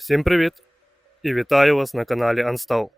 Всім привіт! І вітаю вас на каналі Unstall.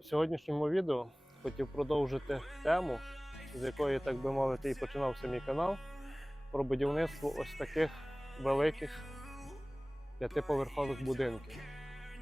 У сьогоднішньому відео хотів продовжити тему, з якої, так би мовити, і починався мій канал, про будівництво ось таких великих п'ятиповерхових будинків.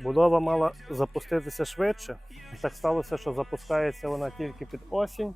Будова мала запуститися швидше. Так сталося, що запускається вона тільки під осінь.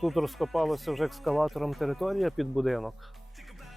Тут розкопалося вже екскаватором територія під будинок.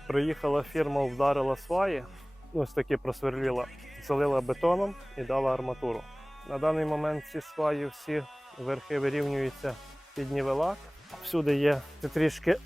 Приїхала фірма, вдарила сваї, ось таки просверліла, залила бетоном і дала арматуру. На даний момент ці сваї всі верхи вирівнюються під нівелак. Всюди є трішки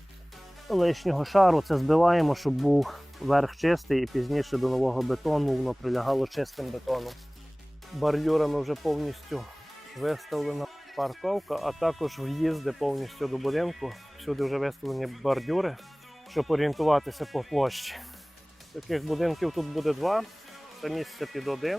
лишнього шару, це збиваємо, щоб був верх чистий і пізніше до нового бетону воно прилягало чистим бетоном. Бордюрами вже повністю виставлена парковка, а також в'їзди повністю до будинку. Всюди вже виставлені бордюри, щоб орієнтуватися по площі. Таких будинків тут буде два. Це місце під один.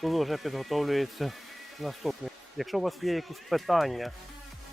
Тут вже підготовлюється наступний. Якщо у вас є якісь питання,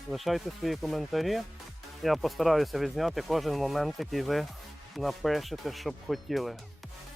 лишайте свої коментарі. Я постараюся відзняти кожен момент, який ви напишете, щоб хотіли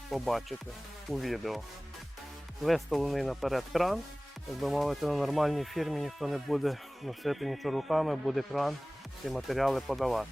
побачити у відео. Виставлений наперед кран. Як би мовити, на нормальній фірмі ніхто не буде носити нічого руками, буде кран ці матеріали подавати.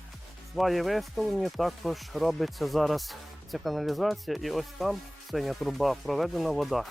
Сваї виставлені, також робиться зараз ця каналізація, і ось там синя труба проведена вода.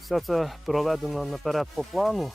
Все це проведено наперед по плану.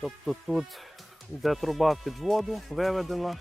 Тобто тут, де труба під воду виведена,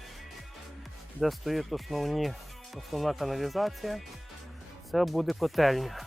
де стоїть основні, основна каналізація, це буде котельня.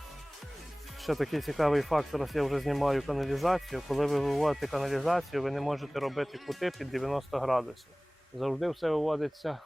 Ще такий цікавий факт, зараз я вже знімаю каналізацію. Коли ви виводите каналізацію, ви не можете робити кути під 90 градусів. Завжди все виводиться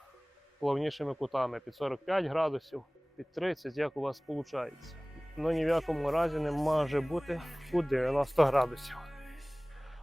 плавнішими кутами під 45 градусів, під 30, як у вас виходить. Ну ні в якому разі не може бути кут 90 градусів.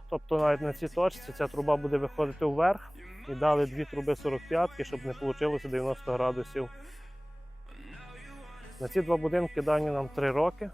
Тобто навіть на цій точці ця труба буде виходити вверх і дали дві труби 45, щоб не вийшло 90 градусів. На ці два будинки дані нам 3 роки.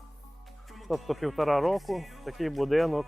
Тобто півтора року такий будинок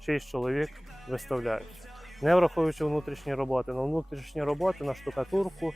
6 чоловік виставляють. Не враховуючи внутрішні роботи. На внутрішні роботи, на штукатурку,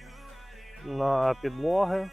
на підлоги,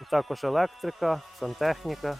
і також електрика, сантехніка.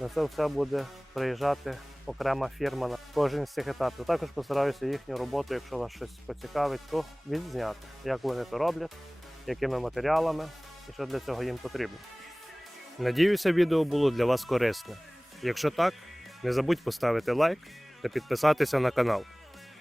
На це все буде приїжджати окрема фірма на кожен з цих етапів. Також постараюся їхню роботу, якщо вас щось поцікавить, то відзняти, як вони то роблять, якими матеріалами і що для цього їм потрібно. Надіюся, відео було для вас корисне. Якщо так, не забудь поставити лайк та підписатися на канал.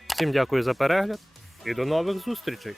Всім дякую за перегляд і до нових зустрічей!